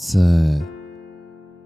在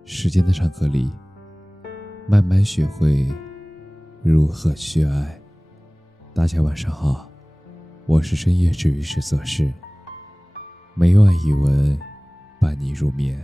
时间的长河里，慢慢学会如何去爱。大家晚上好，我是深夜治愈师则是每晚一文伴你入眠。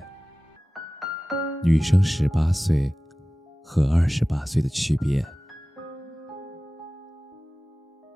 女生十八岁和二十八岁的区别。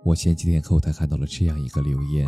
我前几天后台看到了这样一个留言，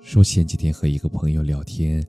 说前几天和一个朋友聊天。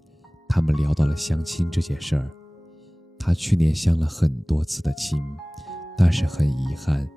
他们聊到了相亲这件事儿。他去年相了很多次的亲，但是很遗憾，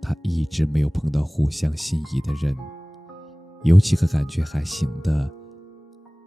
他一直没有碰到互相心仪的人。有几个感觉还行的，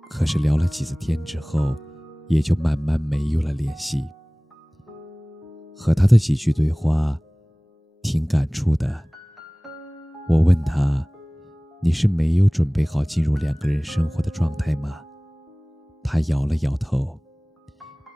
可是聊了几次天之后，也就慢慢没有了联系。和他的几句对话，挺感触的。我问他：“你是没有准备好进入两个人生活的状态吗？”他摇了摇头，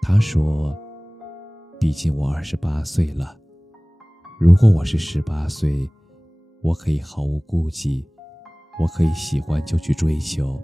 他说：“毕竟我二十八岁了，如果我是十八岁，我可以毫无顾忌，我可以喜欢就去追求，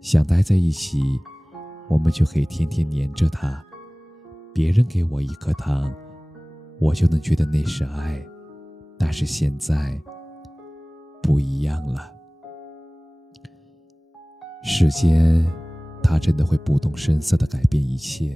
想待在一起，我们就可以天天黏着他。别人给我一颗糖，我就能觉得那是爱。但是现在不一样了，时间。”他真的会不动声色的改变一切。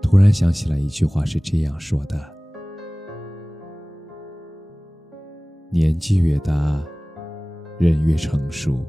突然想起来一句话是这样说的：年纪越大，人越成熟，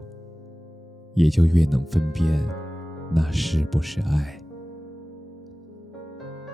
也就越能分辨那是不是爱。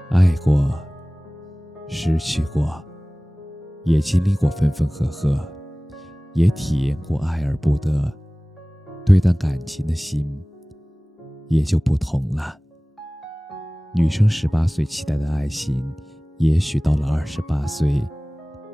爱过，失去过，也经历过分分合合，也体验过爱而不得。对待感情的心也就不同了。女生十八岁期待的爱情，也许到了二十八岁，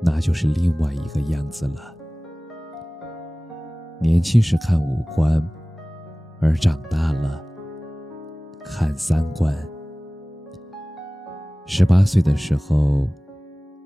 那就是另外一个样子了。年轻时看五官，而长大了看三观。十八岁的时候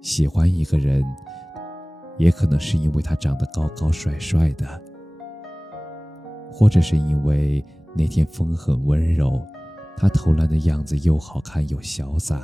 喜欢一个人，也可能是因为他长得高高帅帅的。或者是因为那天风很温柔，他投篮的样子又好看又潇洒；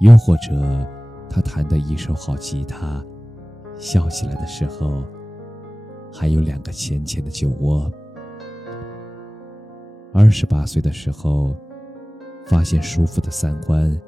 又或者他弹的一手好吉他，笑起来的时候还有两个浅浅的酒窝。二十八岁的时候，发现舒服的三观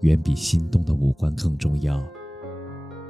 远比心动的五官更重要，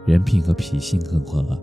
人品和脾性更合。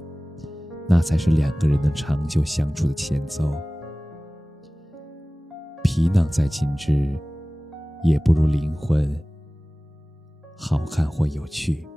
那才是两个人能长久相处的前奏。皮囊再精致，也不如灵魂好看或有趣。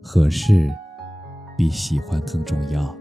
合适比喜欢更重要。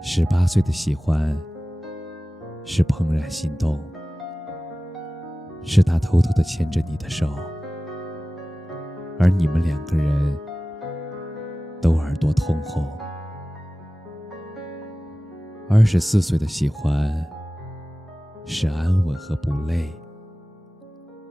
十八岁的喜欢是怦然心动，是他偷偷的牵着你的手，而你们两个人。都耳朵通红。二十四岁的喜欢是安稳和不累，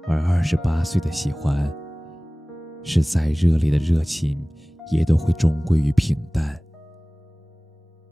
而二十八岁的喜欢是再热烈的热情也都会终归于平淡，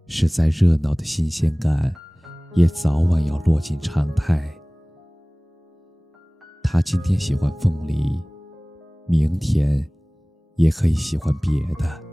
是再热闹的新鲜感也早晚要落进常态。他今天喜欢凤梨，明天也可以喜欢别的。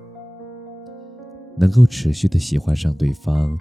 能够持续的喜欢上对方，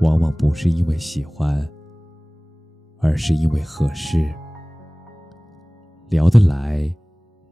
往往不是因为喜欢，而是因为合适，聊得来，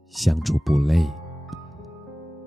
相处不累，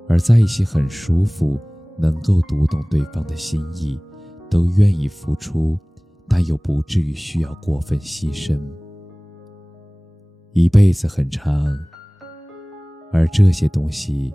而在一起很舒服，能够读懂对方的心意，都愿意付出，但又不至于需要过分牺牲。一辈子很长，而这些东西，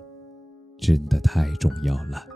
真的太重要了。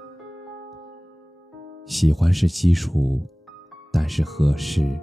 喜欢是基础，但是合适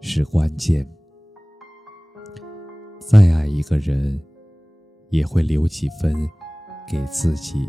是关键。再爱一个人，也会留几分给自己。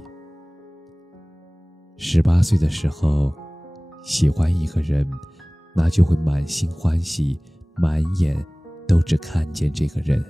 十八岁的时候，喜欢一个人，那就会满心欢喜，满眼都只看见这个人，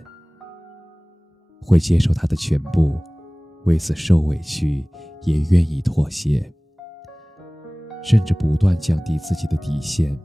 会接受他的全部，为此受委屈，也愿意妥协。甚至不断降低自己的底线。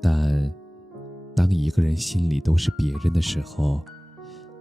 但，当一个人心里都是别人的时候，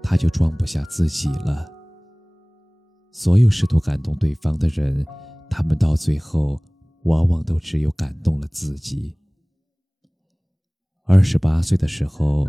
他就装不下自己了。所有试图感动对方的人，他们到最后，往往都只有感动了自己。二十八岁的时候，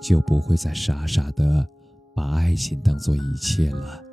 就不会再傻傻的把爱情当做一切了。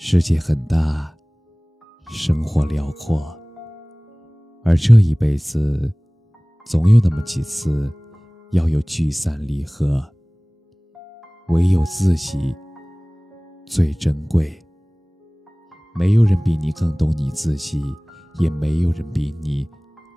世界很大，生活辽阔，而这一辈子，总有那么几次，要有聚散离合。唯有自己最珍贵。没有人比你更懂你自己，也没有人比你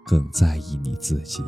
更在意你自己。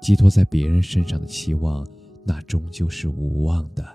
寄托在别人身上的期望，那终究是无望的。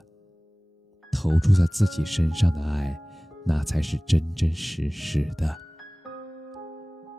投注在自己身上的爱，那才是真真实实的。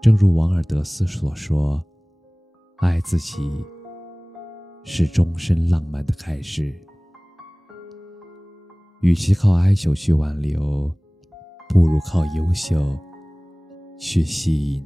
正如王尔德斯所说：“爱自己是终身浪漫的开始。”与其靠哀求去挽留，不如靠优秀去吸引。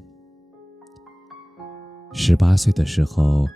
十八岁的时候，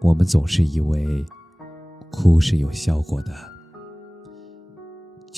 我们总是以为哭是有效果的。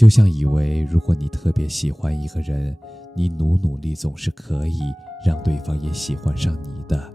就像以为，如果你特别喜欢一个人，你努努力总是可以让对方也喜欢上你的。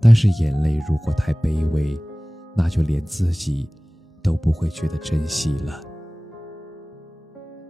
但是眼泪如果太卑微，那就连自己都不会觉得珍惜了。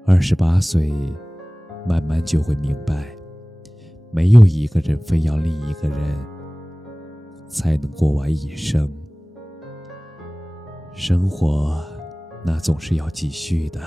二十八岁，慢慢就会明白，没有一个人非要另一个人才能过完一生。生活。那总是要继续的。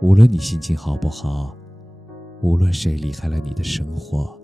无论你心情好不好，无论谁离开了你的生活，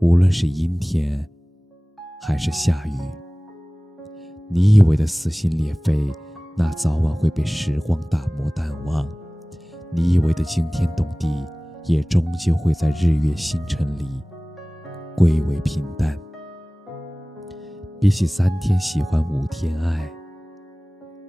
无论是阴天还是下雨，你以为的撕心裂肺，那早晚会被时光打磨淡忘；你以为的惊天动地，也终究会在日月星辰里归为平淡。比起三天喜欢五天爱。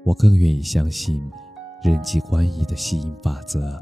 我更愿意相信人际关系的吸引法则。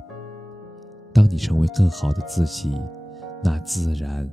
当你成为更好的自己，那自然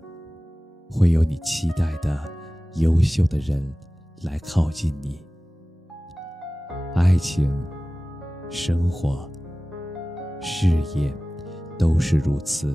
会有你期待的优秀的人来靠近你。爱情、生活、事业都是如此。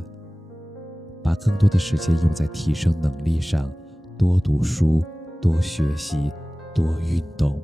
把更多的时间用在提升能力上，多读书，多学习，多运动。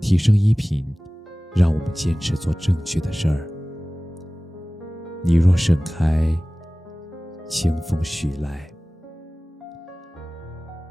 提升衣品，让我们坚持做正确的事儿。你若盛开，清风徐来。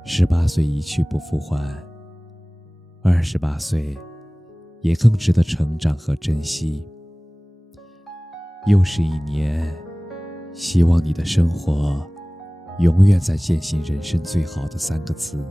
十八岁一去不复还，二十八岁也更值得成长和珍惜。又是一年，希望你的生活永远在践行人生最好的三个字：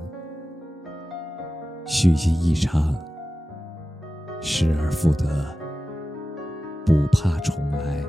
虚惊一场。失而复得，不怕重来。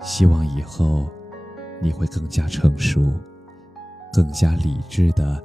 希望以后你会更加成熟，更加理智的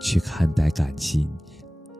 去看待感情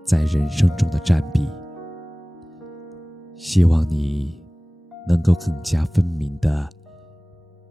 在人生中的占比。希望你能够更加分明的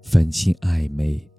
分清暧昧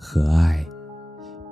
和爱，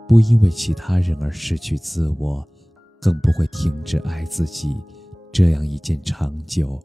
不因为其他人而失去自我。更不会停止爱自己，这样一件长久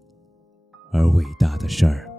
而伟大的事儿。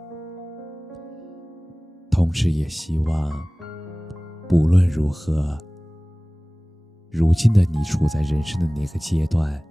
同时，也希望，不论如何，如今的你处在人生的哪个阶段，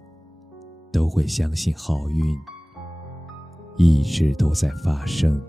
都会相信好运一直都在发生。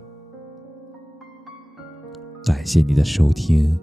感谢你的收听，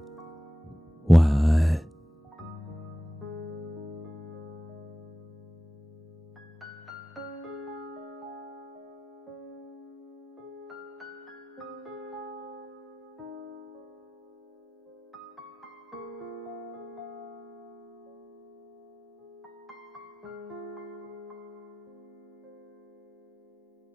晚安。